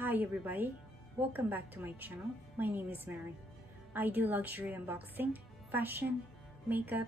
Hi everybody, welcome back to my channel. My name is Mary. I do luxury unboxing, fashion, makeup,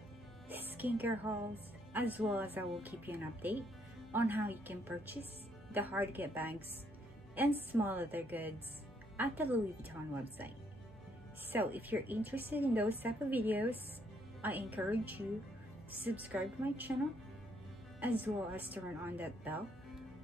skincare hauls, as well as I will keep you an update on how you can purchase the hard get bags and small other goods at the Louis Vuitton website. So if you're interested in those type of videos, I encourage you to subscribe to my channel as well as turn on that bell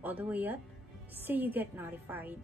all the way up so you get notified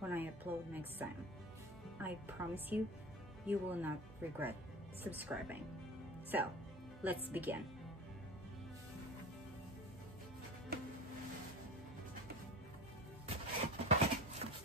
when I upload next time. I promise you, you will not regret subscribing. So, let's begin.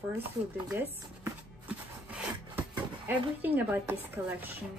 First, we'll do this. Everything about this collection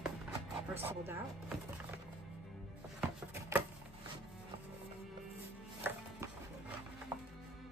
are sold out.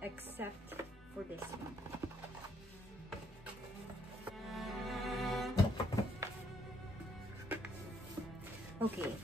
except for this one. Okay,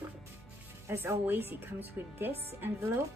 as always, it comes with this envelope.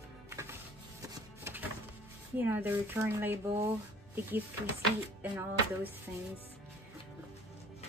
You know, the return label, the gift receipt, and all of those things.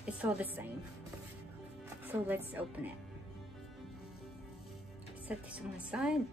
It's all the same. So let's open it. Set this on one aside.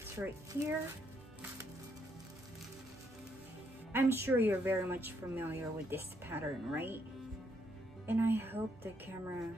It's right here. I'm sure you're very much familiar with this pattern, right? And I hope the camera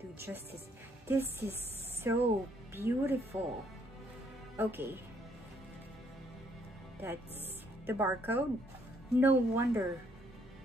do justice. This is so beautiful. Okay. That's the barcode. No wonder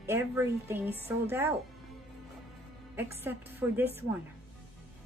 everything is sold out. Except for this one.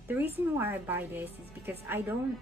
The reason why I buy this is because I don't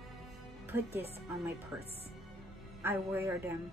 put this on my purse. I wear them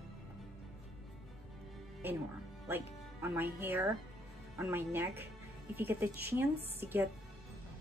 anywhere, like on my hair, on my neck. If you get the chance to get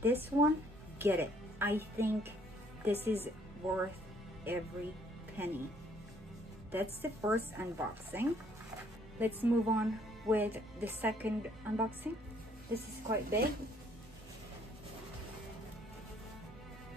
this one, get it. I think this is worth every penny. That's the first unboxing. Let's move on with the second unboxing. This is quite big.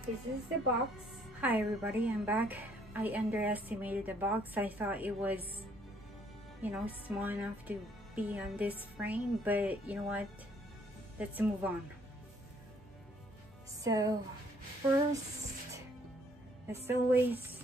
This is the box Hi everybody, I'm back. I underestimated the box. I thought it was, you know, small enough to be on this frame, but you know what? Let's move on. So, first, as always,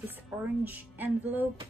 this orange envelope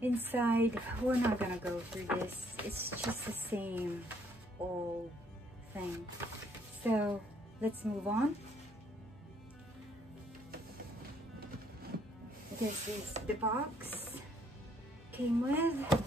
inside. We're not gonna go through this. It's just the same old thing. So, let's move on. This is the box came with.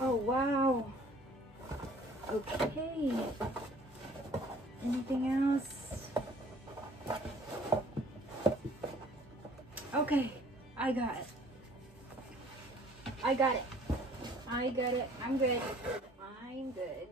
Oh, wow. Okay. Anything else? Okay, I got it. I got it. I got it. I'm good. I'm good.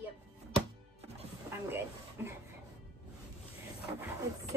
Yep. I'm good.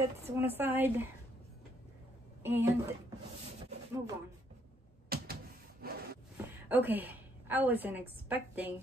Set this one aside and move on. Okay, I wasn't expecting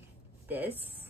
this,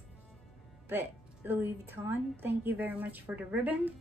but Louis Vuitton, thank you very much for the ribbon.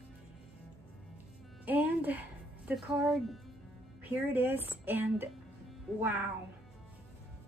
And the card, here it is, and wow,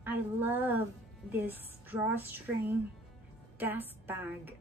I love this drawstring desk bag.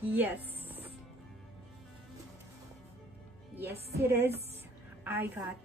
Yes. Yes, it is. I got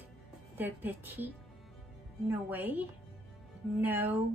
the Petit Noe, No,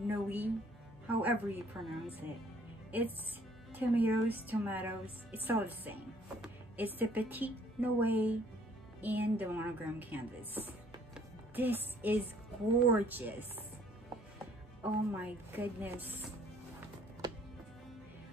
Noe, however you pronounce it. It's tomatoes, tomatoes, it's all the same. It's the Petit Noe and the monogram canvas. This is gorgeous. Oh my goodness.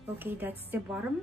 Okay, that's the bottom.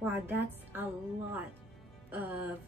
Wow, that's a lot of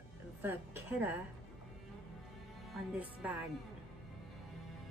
vachetta on this bag.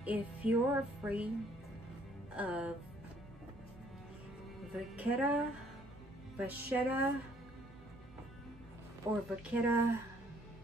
If you're afraid of Vaquera, Vachetta, or Vaquera.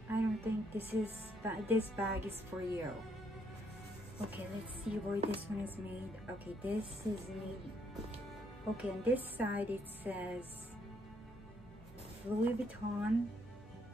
I don't think this is, this bag is for you. Okay, let's see where this one is made. Okay, this is made, okay, on this side it says Louis Vuitton,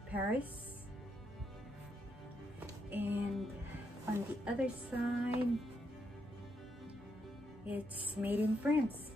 Paris. And on the other side, it's made in France.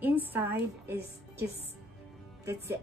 Inside is just, that's it.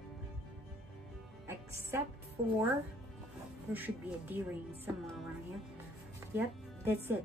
Except for, there should be a D-ring somewhere around here. Yep, that's it.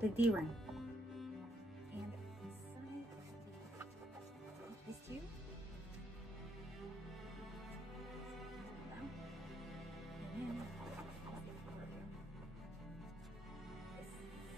The D-ring. And inside is you.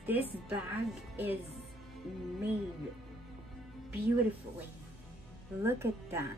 This bag is made beautifully. Look at that.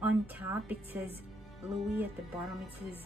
On top it says Louis, at the bottom it says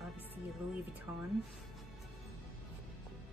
obviously Louis Vuitton.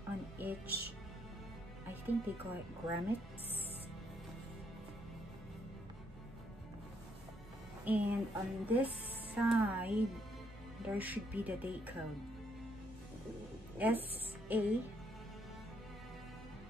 On each, I think they call it grommets. And on this side, there should be the date code. SA.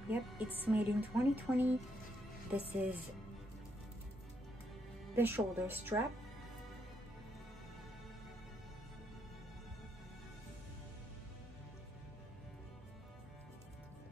Yep, it's made in 2020. This is the shoulder strap.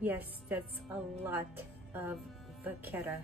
Yes, that's a lot of vachetta.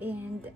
And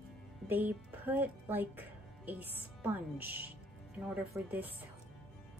they put like a sponge in order for this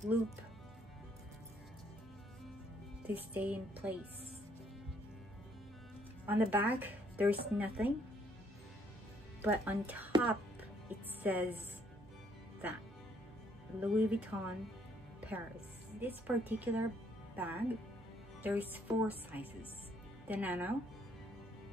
loop to stay in place. On the back, there's nothing, but on top, it says that Louis Vuitton Paris. This particular bag, there's four sizes. The Nano,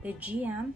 the GM,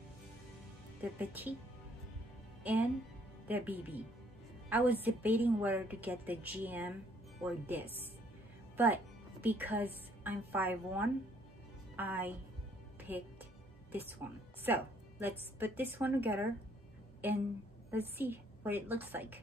the Petite, and the BB. I was debating whether to get the GM or this. But because I'm 5'1", I picked this one. So let's put this one together and let's see what it looks like.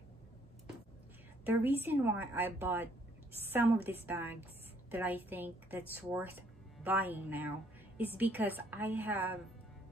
The reason why I bought some of these bags that I think that's worth buying now is because I have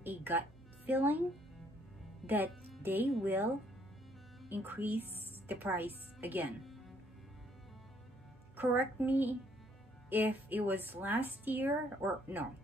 a gut feeling that they will increase the price again. Correct me if it was last year or no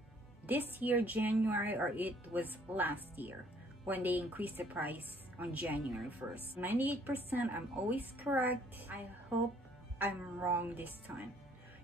this year January or it was last year when they increased the price on January 1st 98% I'm always correct. I hope I'm wrong this time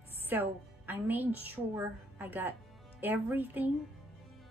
so I made sure I got everything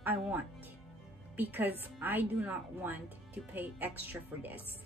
I want because I do not want to pay extra for this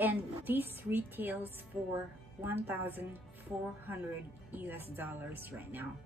and this retails for 1,400 US dollars right now.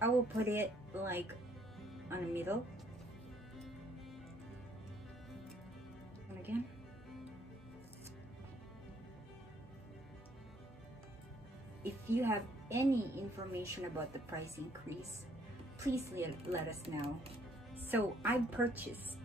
I will put it like on the middle. And again. If you have any information about the price increase, please let us know. So I purchased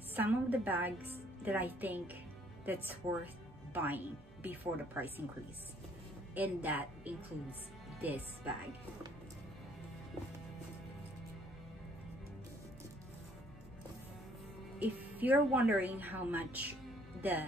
some of the bags that I think that's worth buying before the price increase and that includes this bag. If you're wondering how much the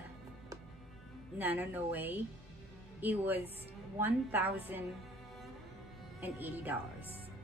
Nano Noe, it was $1,080.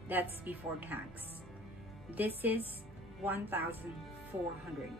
That's before tax. This is 1,400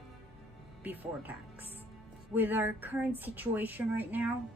before tax. With our current situation right now,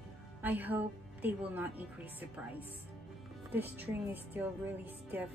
I hope they will not increase the price. The string is still really stiff.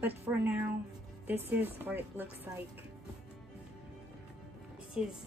But for now, this is what it looks like. This is,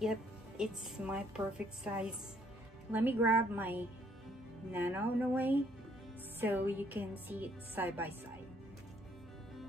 yep, it's my perfect size. Let me grab my Nano Noe so you can see it side by side.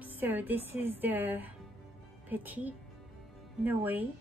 So this is the Petite Noe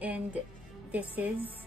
and this is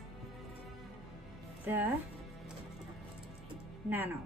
the Nano.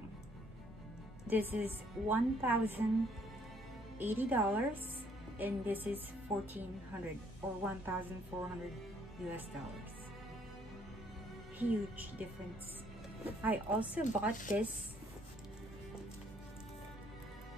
This is $1,080 and this is 1400 or 1,400 US dollars. Huge difference. I also bought this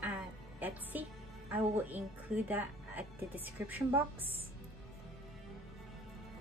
at Etsy. I will include that at the description box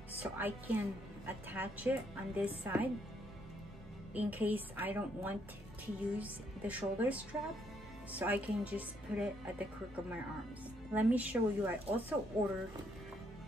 so I can attach it on this side in case I don't want to use the shoulder strap so I can just put it at the crook of my arms. Let me show you, I also ordered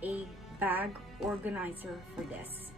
a bag organizer for this.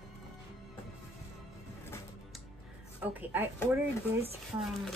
Okay, I ordered this from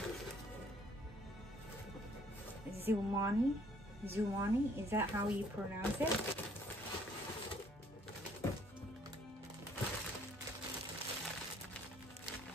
Zoomoni. Zoomoni, is that how you pronounce it?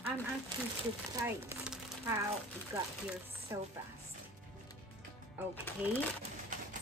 I'm actually surprised how it got here so fast. Okay,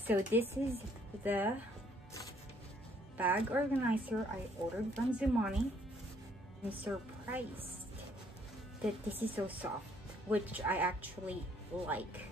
so this is the bag organizer I ordered from Zoomoni. I'm surprised that this is so soft, which I actually like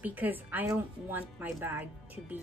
because I don't want my bag to be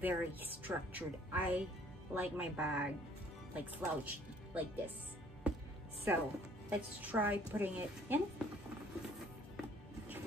very structured. I like my bag like slouchy, like this. So let's try putting it in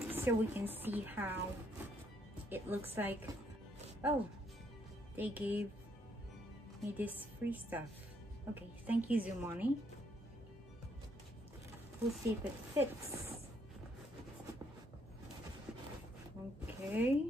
so we can see how it looks like. Oh, they gave me this free stuff. Okay, thank you Zoomoni. We'll see if it fits. Okay.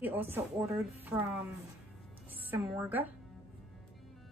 We also ordered from Samorga.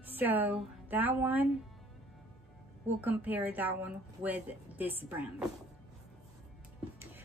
So that one, we'll compare that one with this brand.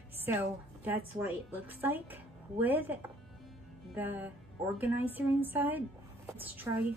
So that's what it looks like with the organizer inside. Let's try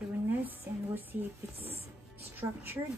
doing this and we'll see if it's structured.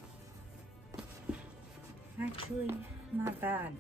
Actually, not bad.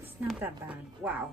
It's not that bad. Wow.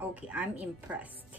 Okay, I'm impressed.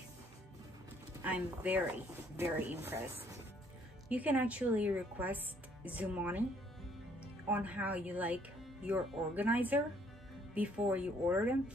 I'm very, very impressed. You can actually request Zoomoni on how you like your organizer before you order them.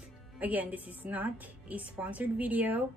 Again, this is not a sponsored video.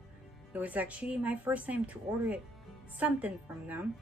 It was actually my first time to order something from them.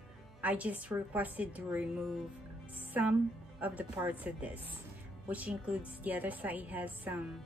I just requested to remove some of the parts of this, which includes the other side has some.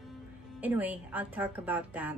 Anyway, I'll talk about that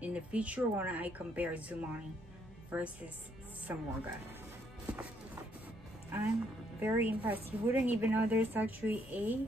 in the future when I compare Zoomoni versus Samorga. Very impressed. You wouldn't even know there's actually a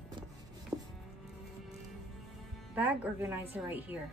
bag organizer right here.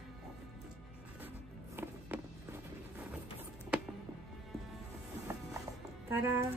Ta-da!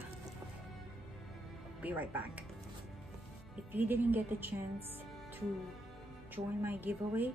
Be right back. If you didn't get the chance to join my giveaway,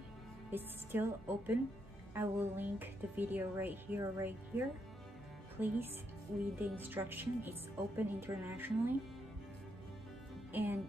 it's still open. I will link the video right here right here. Please read the instruction. It's open internationally. And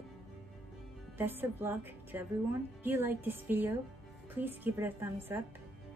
best of luck to everyone. If you like this video, please give it a thumbs up.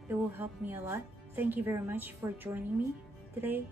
It will help me a lot. Thank you very much for joining me today.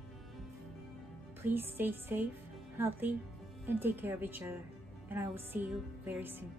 Please stay safe, healthy, and take care of each other. And I will see you very soon.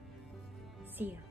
See ya.